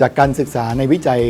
จากการศึกษาในวิจัย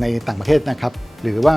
ในต่างประเทศนะครับ หรือว่า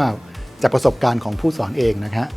จากประสบการณ์ของผู้สอนเองนะฮะ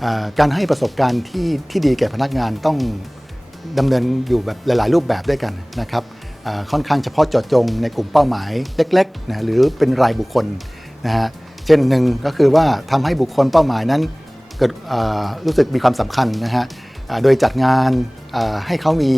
เอ่อการให้ประสบการณ์ที่ที่ดีแก่พนักงานต้องดำเนินอยู่แบบหลาย ๆ รูปแบบด้วยกันนะครับค่อนข้างเฉพาะเจาะจงในกลุ่มเป้าหมายเล็กๆนะหรือเป็นรายบุคคลนะฮะเช่นหนึ่งก็คือว่าทำให้บุคคลเป้าหมายนั้นเกิดรู้สึกมีความสำคัญนะฮะโดยจัดงานให้เขามี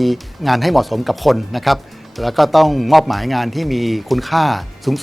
งานให้เหมาะสมกับคนนะครับ แล้วก็ต้องมอบหมายงานที่มีคุณค่า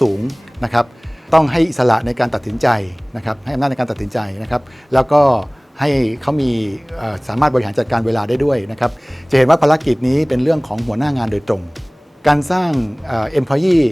สูงๆนะครับต้องให้อิสระในการตัดสินใจนะครับให้อำนาจในการตัดสินใจนะครับ แล้วก็ให้เขามีสามารถบริหารจัดการเวลาได้ด้วยนะครับ จะเห็นว่าภารกิจนี้เป็นเรื่องของหัวหน้างานโดยตรง การสร้าง employee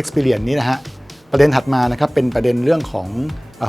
experience นี้นะฮะประเด็นถัดมานะครับเป็นประเด็นเรื่องของ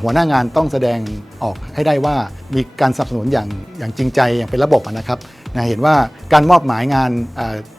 หัวหน้างานต้องแสดงออกให้ได้ว่ามีการสนับสนุนอย่างอย่างจริงใจอย่างเป็นระบบนะครับ นะเห็นว่าการมอบหมายงาน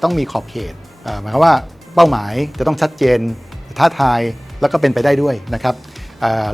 ต้องมีขอบเขตหมายความว่าเป้าหมายจะต้องชัดเจน ท้าทายแล้วก็เป็นไปได้ด้วยนะครับ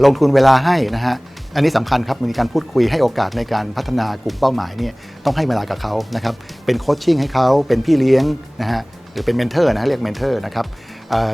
ลงทุนเวลาให้นะฮะอันนี้สำคัญครับมีการพูดคุยให้โอกาสในการพัฒนากลุ่มเป้าหมายเนี่ยต้องให้เวลากับเขานะครับเป็นโคชชิ่งให้เขาเป็นพี่เลี้ยงนะฮะหรือเป็นเมนเทอร์นะเรียกเมนเทอร์นะครับ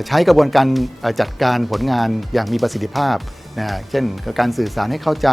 ใช้กระบวนการจัดการผลงานอย่างมีประสิทธิภาพนะเช่นการสื่อสารให้เข้าใจ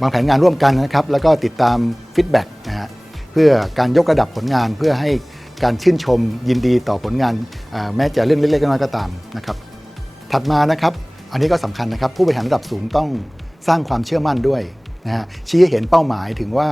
วางแผนงานร่วมกันนะครับแล้วก็ติดตามฟีดแบ็กนะฮะ พื่อการยกระดับผลงานเพื่อให้การชื่นชมยินดีต่อผลงานแม้จะเรื่องเล็กๆน้อยๆก็ตามนะครับถัดมานะครับ อันนี้ก็สำคัญนะครับ ผู้บริหารระดับสูงต้องสร้างความเชื่อมั่นด้วยนะฮะชี้เห็นเป้าหมายถึงว่า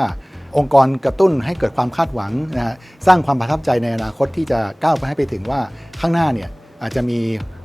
องค์กรกระตุ้นให้เกิดความคาดหวังนะฮะสร้างความประทับใจในอนาคตที่จะก้าวไปให้ไปถึงว่าข้างหน้าเนี่ยอาจจะมี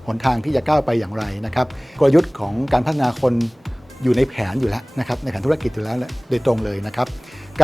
หนทางที่จะก้าวไปอย่างไรนะครับกลยุทธ์ของการพัฒนาคนอยู่ในแผนอยู่แล้วนะครับในแผนธุรกิจอยู่แล้วโดยตรงเลยนะครับ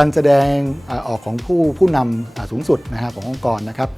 การแสดงออกของผู้ผู้นำสูงสุดนะฮะขององค์กรนะครับ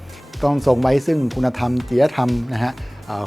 ต้องทรงไว้ซึ่งคุณธรรมจริยธรรมนะฮะ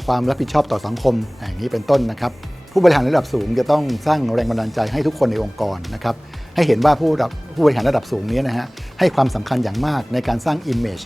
ความรับผิดชอบต่อสังคมอย่างนี้เป็นต้นนะครับผู้บริหารระดับสูงจะต้องสร้างแรงบันดาลใจให้ทุกคนในองค์กรนะครับให้เห็นว่าผู้รับผู้บริหารระดับสูงนี้นะฮะให้ความสำคัญอย่างมากในการสร้าง Image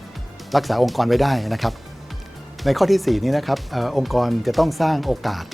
รักษาองค์กรไว้ได้นะครับ ในข้อที่ 4 นี้นะครับอองค์กรจะต้องสร้างโอกาส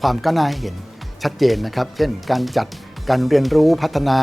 ความก้าวหน้าให้เห็นชัดเจนนะครับ เช่น การจัดการเรียนรู้พัฒนา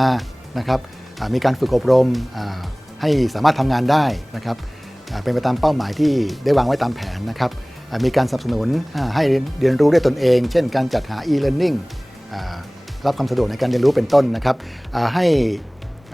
นะครับ มีการฝึกอบรมให้สามารถทำงานได้นะครับเป็นไปตามเป้าหมายที่ได้วางไว้ตามแผนนะครับมีการสนับสนุนให้เรียนรู้ด้วยตนเอง เช่น การจัดหา e-learning รับความสะดวกในการเรียนรู้เป็นต้นนะครับให้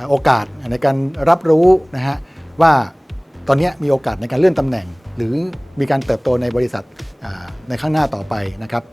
โอกาสในการรับรู้นะฮะว่าตอนนี้มีโอกาสในการเลื่อนตำแหน่ง หรือมีการเติบโตในบริษัทในข้างหน้าต่อไปนะครับ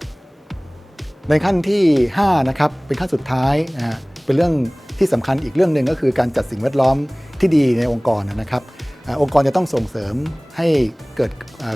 ในขั้นที่5นะครับเป็นขั้นสุดท้ายนะฮะเป็นเรื่อง ที่สำคัญอีกเรื่องหนึ่งก็คือการจัดสิ่งแวดล้อมที่ดีในองค์กรนะครับองค์กรจะต้องส่งเสริมให้เกิด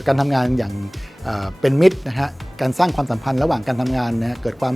การทำงานอย่างเป็นมิตรนะฮะการสร้างความสัมพันธ์ระหว่างการทำงานนะฮะเกิดความ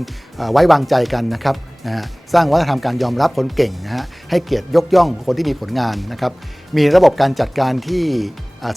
ไว้วางใจกันนะครับนะฮะสร้างวัฒนธรรมการยอมรับคนเก่งนะฮะให้เกียรติยกย่องคนที่มีผลงานนะครับมีระบบการจัดการที่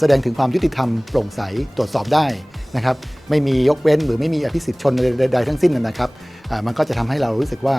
แสดงถึงความยุติธรรมโปร่งใสตรวจสอบได้ นะครับไม่มียกเว้นหรือไม่มีอภิสิทธิ์ชนใดๆทั้งสิ้นนะครับมันก็จะทำให้เรารู้สึกว่า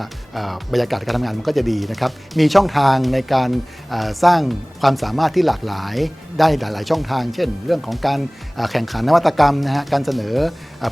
บรรยากาศการทำงานมันก็จะดีนะครับมีช่องทางในการสร้างความสามารถที่หลากหลายได้หลาย ๆ ช่องทาง เช่น เรื่องของการแข่งขันนวัตกรรมนะฮะการเสนอ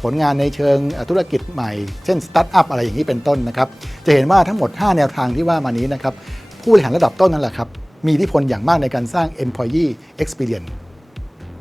ผลงานในเชิงธุรกิจใหม่ เช่นสตาร์ทอัพอะไรอย่างนี้เป็นต้นนะครับจะเห็นว่าทั้งหมด 5 แนวทางที่ว่ามานี้นะครับผู้บริหารระดับต้นนั่นแหละครับมีอิทธิพลอย่างมากในการสร้าง employee experience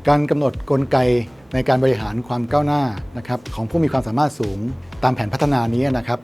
การกำหนดกลไก ในการบริหารความก้าวหน้านะครับของผู้มีความสามารถสูงตามแผนพัฒนานี้นะครับ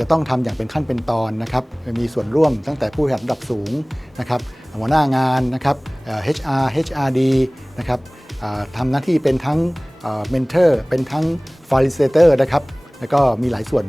จะต้องทำอย่างเป็นขั้นเป็นตอนนะครับมีส่วนร่วมตั้งแต่ผู้บริหารระดับสูงนะครับหัวหน้างานนะครับ HR HRD นะครับทำหน้าที่เป็นทั้งเมนเทอร์เป็นทั้ง facilitator นะครับแล้วก็มีหลายส่วน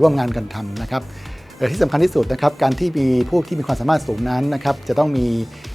ร่วมงานกันทำนะครับแต่ที่สำคัญที่สุดนะครับการที่มีผู้ที่มีความสามารถสูงนั้นนะครับจะต้องมี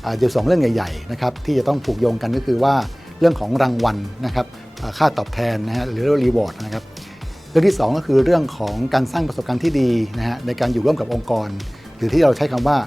อ่าอยู่สองเรื่องใหญ่ๆนะครับที่จะต้องผูกโยงกันก็คือว่า เรื่องของรางวัลนะครับค่าตอบแทนนะฮะหรือรีวอร์ดนะครับเรื่องที่ 2 ก็คือเรื่องของการสร้างประสบการณ์ที่ดีนะฮะในการอยู่ร่วมกับองค์กร หรือที่เราใช้คำว่า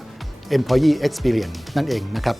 employee experience นั่นเองนะครับ